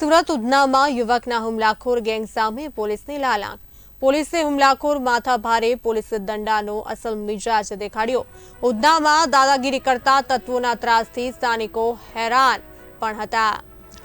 સુરત ઉધનામાં યુવકના હુમલાખોર ગેંગ સામે પોલીસની લાલાંક પોલીસે હુમલાખોર માથાભારે પોલીસ દંડાનો અસલ મિજાજ દેખાડ્યો. ઉધનામાં દાદાગીરી કરતા તત્વોના ત્રાસથી સ્થાનિકો હેરાન પણ હતા.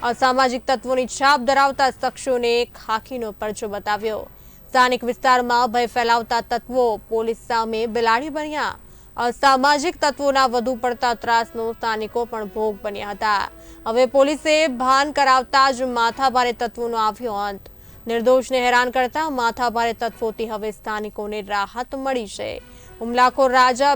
અસામાજિક તત્વોની છાપ ધરાવતા શખ્સોને ખાખીનો પરચો બતાવ્યો. સ્થાનિક વિસ્તારમાં ભય ફેલાવતા તત્વો પોલીસ સામે બિલાડી બન્યા. અસામાજિક તત્વોના વધુ પડતા ત્રાસનો સ્થાનિકો પણ ભોગ બન્યા હતા. હવે પોલીસે ભાન કરાવતા જ માથાભારે તત્વોનો આવ્યો અંત. નિર્દોષને હેરાન કરતા માથાભારે તત્વોથી હવે સ્થાનિકોને રાહત મળી છે. હુમલાખોર રાજા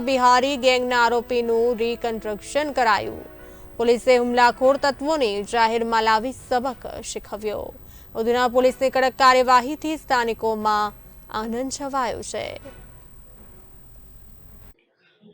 બિહારી ગેંગના આરોપીનું રિકન્સ્ટ્રક્શન કરાયું. પોલીસે હુમલાખોર તત્વોને જાહેરમાં લાવી સબક શીખવ્યો. ઉધના પોલીસની કડક કાર્યવાહીથી સ્થાનિકોમાં આનંદ છવાયો છે.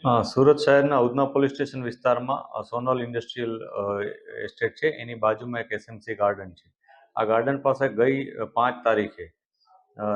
સુરત શહેરના ઉધના પોલીસ સ્ટેશન વિસ્તારમાં સોનલ ઇન્ડસ્ટ્રીયલ એસ્ટેટ છે. એની બાજુમાં એક એસએમસી ગાર્ડન છે. આ ગાર્ડન પાસે ગઈ પાંચ તારીખે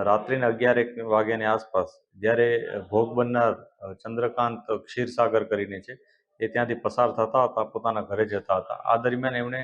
રાત્રિના અગિયાર એક વાગ્યાની આસપાસ, જ્યારે ભોગ બનનાર ચંદ્રકાંત ક્ષીરસાગર કરીને છે, એ ત્યાંથી પસાર થતા હતા, પોતાના ઘરે જતા હતા. આ દરમિયાન એમણે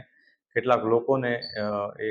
કેટલાક લોકોને એ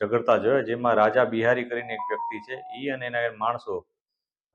ઝઘડતા જોયા, જેમાં રાજા બિહારી કરીને એક વ્યક્તિ છે એ અને એના માણસો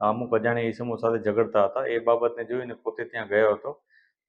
અમુક અજાણ્યા ઈસમો સાથે ઝઘડતા હતા. એ બાબતને જોઈને પોતે ત્યાં ગયો હતો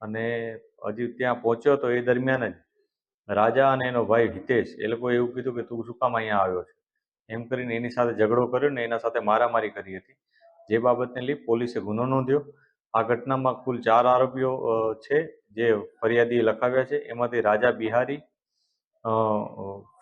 અને હજી ત્યાં પહોંચ્યો તો એ દરમિયાન જ રાજા અને એનો ભાઈ હિતેશ, એ લોકોએ એવું કીધું કે તું શું કામ અહીંયા આવ્યો છે? એમ કરીને એની સાથે ઝઘડો કર્યો ને એના સાથે મારામારી કરી હતી. જે બાબતને લઈ પોલીસે ગુનો નોંધ્યો. આ ઘટનામાં કુલ ચાર આરોપીઓ છે જે ફરિયાદીએ લખાવ્યા છે. એમાંથી રાજા બિહારી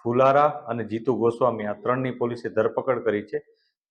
ફુલારા અને જીતુ ગોસ્વામી આ ત્રણની પોલીસે ધરપકડ કરી છે.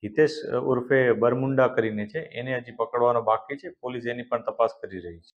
હિતેશ ઉર્ફે બરમુંડા કરીને છે. એને હજી પકડવાનો બાકી છે. પોલીસ એની પણ તપાસ કરી રહી છે.